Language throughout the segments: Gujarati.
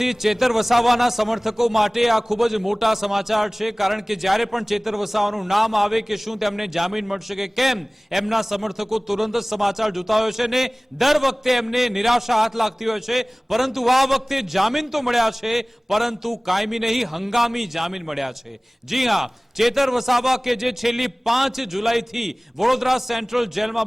ચેતર વસાવાના સમર્થકો માટે આ ખૂબ જ મોટા સમાચાર છે, કારણ કે જ્યારે પણ ચેતર વસાવાનું નામ આવે કે શું તેમને જામીન મળશે કે કેમ, એમના સમર્થકો તુરંત જ સમાચાર જોતા હોય છે ને દર વખતે એમને નિરાશા હાથ લાગતી હોય છે, પરંતુ આ વખતે જામીન તો મળ્યા છે, પરંતુ કાયમી નહીં, હંગામી જામીન મળ્યા છે. જી હા, ચેતર વસાવા કે જે છેલ્લી પાંચ જુલાઈથી વડોદરા સેન્ટ્રલ જેલમાં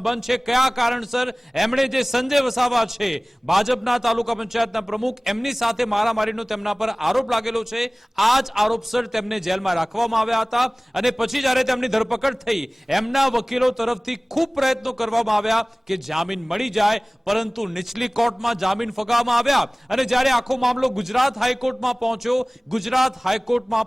બંધ છે, કયા કારણસર એમણે જે સંજય વસાવા છે, ભાજપના તાલુકા પંચાયતના પ્રમુખ એમની સાથે મારામારીનો તેમના પર આરોપ લાગેલો છે. આ જ આરોપસર તેમને જેલમાં રાખવામાં આવ્યા હતા અને પછી જ્યારે તેમની ધરપકડ થઈ, એમના વકીલો તરફથી ખૂબ પ્રયત્નો કરવામાં આવ્યા કે જામીન મળી જાય, પરંતુ નીચલી કોર્ટમાં જામીન ફગાવવામાં આવ્યા અને જ્યારે આખો મામલો ગુજરાત હાઈકોર્ટમાં પહોંચ્યો, ગુજરાત હાઈકોર્ટમાં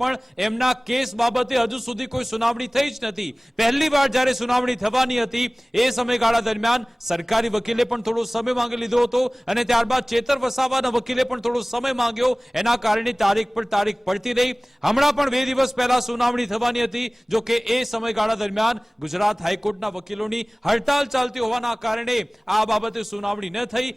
પણ એમના કેસ બાબતે હજુ સુધી કોઈ સુનાવણી થઈ જ નથી. પહેલી વાર જ્યારે સુનાવણી થવાની હતી, એ સમયગાળા દરમિયાન સરકારી વકીલે પણ થોડો સમય માંગી લીધો હતો અને ત્યારબાદ ચેતર વસાવાના વકીલે પણ થોડો સમય માંગ્યો. એના કારણે તારીખ પર તારીખ પડતી રહી. હમણાં પણ બે દિવસ પહેલા સુનાવણી થવાની હતી, જો કે એ સમયગાળા દરમિયાન ગુજરાત હાઈકોર્ટના વકીલોની હડતાલ ચાલતી હોવાના કારણે આ બાબતે સુનાવણી ન થઈ.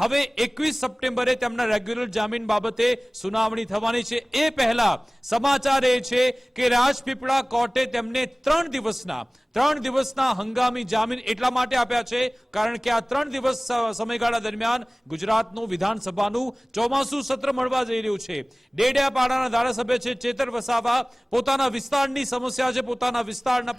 હવે એકવીસ સપ્ટેમ્બરે તેમના રેગ્યુલર જામીન બાબતે સુનાવણી થવાની છે. એ પહેલા સમાચાર એ છે કે રાજપીપળા કોર્ટે તેમને ત્રણ દિવસના ત્રણ દિવસના હંગામી જામીન એટલા માટે આપ્યા છે કારણ કે આ ત્રણ દિવસ સમયગાળા દરમિયાન ગુજરાતનું વિધાનસભાનું ચોમાસું સત્ર મળવા જઈ રહ્યું છે. ડેડિયાપાડાના ધારાસભ્ય છે ચેતર વસાવા. પોતાના વિસ્તારની સમસ્યા છે, પોતાના વિસ્તારના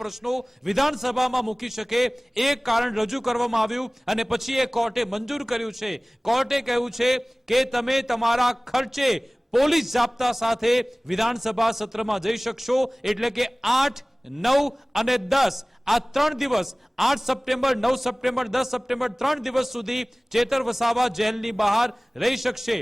પ્રશ્નો વિધાનસભામાં મૂકી શકે. એ કારણ રજૂ કરવામાં આવ્યું અને પછી એ કોર્ટે મંજૂર કર્યું છે. કોર્ટે કહ્યું છે કે તમે તમારા ખર્ચે પોલીસ જાપ્તા સાથે વિધાનસભા સત્રમાં જઈ શકશો. એટલે કે આઠ નવ અને દસ. આ ત્રણ દિવસ, આઠ સપ્ટેમ્બર, નવ સપ્ટેમ્બર, દસ સપ્ટેમ્બર, ત્રણ દિવસ સુધી ચેતર વસાવા જેલની બહાર રહી શકશે.